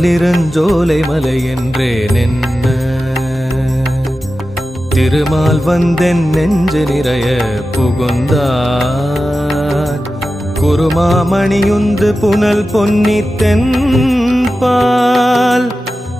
இருஞ்சோலை மலை என்றேன் என்ன திருமால் வந்தென் நெஞ்சு நிறைய புகுந்தார். குருமாமணியுந்து புனல் பொன்னி தென்பால்.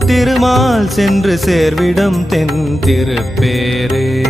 திருமால் சென்று சேர்விடம் தென் திருப்பேரே.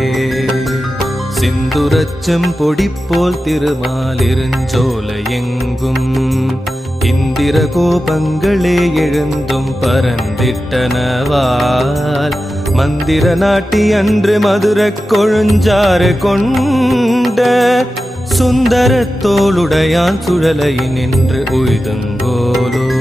சிந்துரச்சம் பொடி போல் திருமால் எங்கும். இந்திர கோபங்களே எழுந்தும் பரந்திட்டனவால் மந்திர நாட்டி அன்று மதுர கொழுஞ்சாறு கொண்ட சுந்தர தோளுடையான் சுழலை நின்று உய்துங்கோலோ.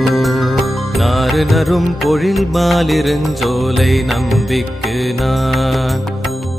நாறு நரும் பொழில் மாலிருஞ்சோலை நம்பிக்கு நான்.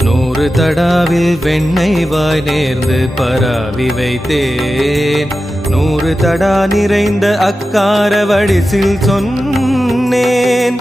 நூறு தடாவில் வெண்ணெய் வாய் நேர்ந்து பராவி வைத்தேன். நூறு தடா நிறைந்த அக்கார வடிசில் சொன்னேன்.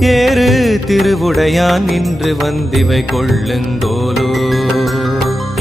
ஏறு திருவுடையான் இன்று வந்திவை கொள்ளுந்தோலோ.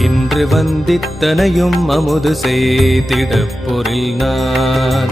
இன்று வந்தித்தனையும் அமுது செய்திடப்பொருள் நான்.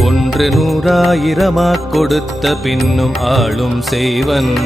ஒன்று நூறாயிரமா கொடுத்த பின்னும் ஆளும் செய்வன்.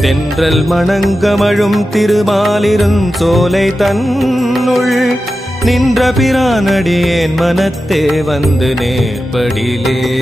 தென்றல் மணங்கமழும் திருமாலிரும் சோலை தன்னுள். நின்ற பிரானடியேன் மனத்தே வந்து நேர்படிலே?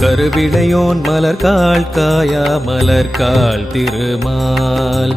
கருவிடையோன் மலர்கால் காயா மலர்கால் திருமால்.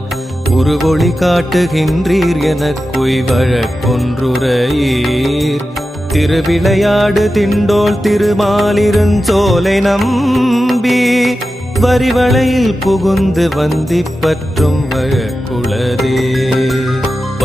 உருவொளி காட்டுகின்றீர் எனக்குய் வழக்கொன்றுரையீர் திருவிளையாடு திண்டோல் திருமாலிருஞ்சோலை நம்பி வரிவளையில் புகுந்து வந்திப்பற்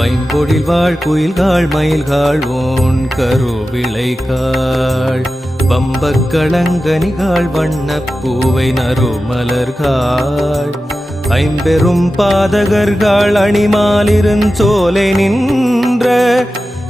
பைம்பொழில் வாழ் குயில்காள் மயில்காள் ஓன் கருவிளைகாள் வம்பக் களங்கனிகாள் வண்ணப் நறுமலர்காள் ஐம்பெரும் பாதகர்கள் அணிமாலிருஞ்சோலை நின்ற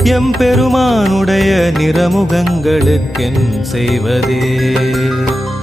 எம்பெருமானுடைய நிறமுகங்களுக்கென் செய்வதே.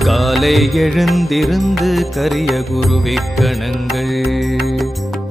காலை எழுந்திருந்து கரிய குருவிக்கணங்கள்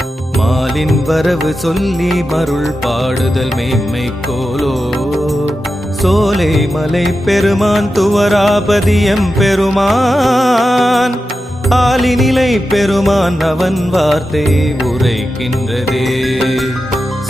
மாலின் வரவு சொல்லி மருள் பாடுதல் மேன்மை கோலோ. சோலை மலை பெருமான் துவராபதியம் பெருமான். ஆலினிலை பெருமான் அவன் வார்த்தை உரைக்கின்றதே.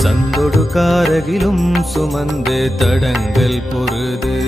சந்தொடு காரகிலும் சுமந்து தடங்கள் பொருது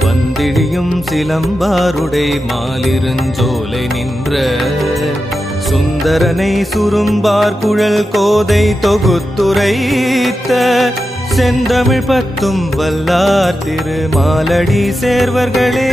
வந்திடியும் சிலம்பாருடை மாலிருஞ்சோலை நின்ற சுந்தரனை சுரும்பார் குழல் கோதை தொகுத்துரைத்த செந்தமிழ் பத்தும் வல்லார் திருமாலடி சேர்வர்களே.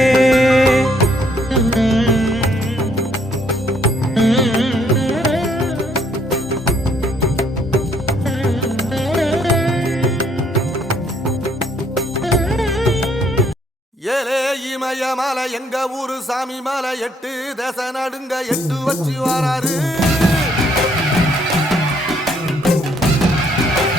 ஏலே இமய மலை எங்க ஊரு சாமி மலை எட்டு தச நடுங்க எட்டு வச்சு வராரு.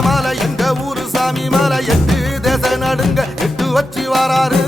மலை எங்க ஊரு சாமி மலை எட்டு தேச நடுங்க எட்டு வச்சு வராரு.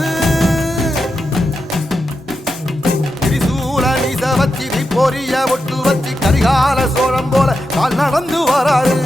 திரிசூல நீச வச்சி பொரிய ஒட்டு வச்சு கரிகால சோழம் போல கால் நடந்து வராரு.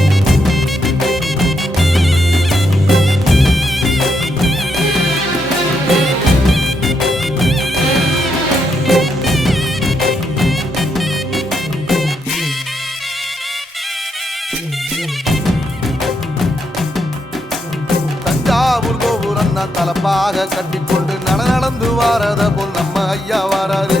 தஞ்சாவூர் கோபுரம் தான் தலப்பாக கட்டிக்கொண்டு நட நடந்து வாரத போல் நம்ம ஐயா வாராரு.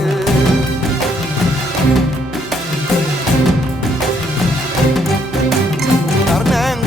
கர்ணன்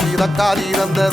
சீதக்காரி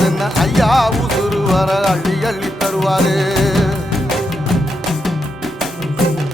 என்ன ஐயா உசுறு வர அள்ளி அள்ளி தருவாரு.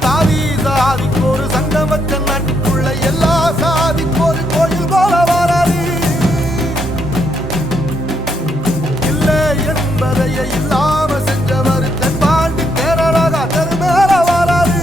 சாதி சாதிக்கோரு ஒரு சங்கம் வச்ச நாட்டுக்குள்ள எல்லா சாதிக்கோரு என்பதையே இல்லாம செஞ்சவர் தென்பாண்டி கேரளாக தெருமேல வராது.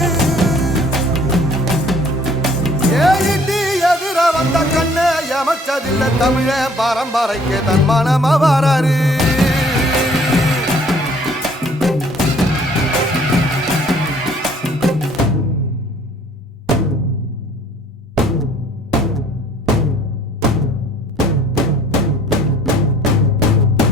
ஏயிட்டி எதிர வந்த கண்ணே எமச்சதில்லை தமிழ பரம்பரைக்கு தன் மனம வராரு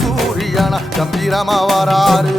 சூரியனா கம்பீரமா வராரு.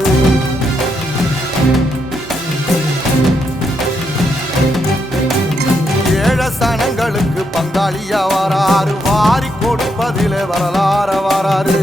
ஏழ சனங்களுக்கு பங்காளியா வராரு. வாரி கொடுப்பதிலே வரலாற வாராரு.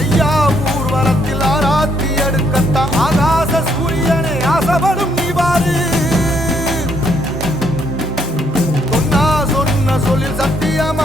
ஐயா ஊர்வலத்தில் ஆராத்தி எடுக்கத்தான் ஆகாச சூரியனை ஆசைப்படும் நீ வாரு சொன்னா சொன்ன சொல்லில் சத்தியம்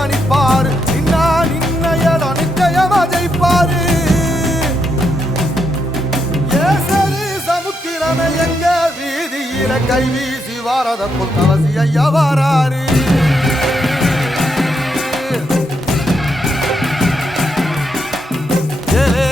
கை வீசி வாரத புத்தவசி ஐயா வாராரு. ஏலே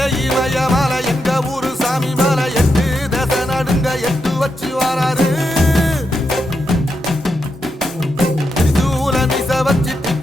எங்க ஊரு சாமி மலை எட்டு தசை நடுங்க எட்டு வச்சு வாராரு.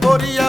பொரிய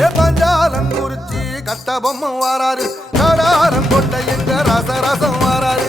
ஏ பஞ்சாலம் குறிச்சி கட்ட பொம்மை வாராரு கடாரம் கொண்ட எங்க ரசரசம் வாராரு.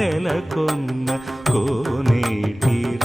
കൊന്ന കോനേട്ടിരായ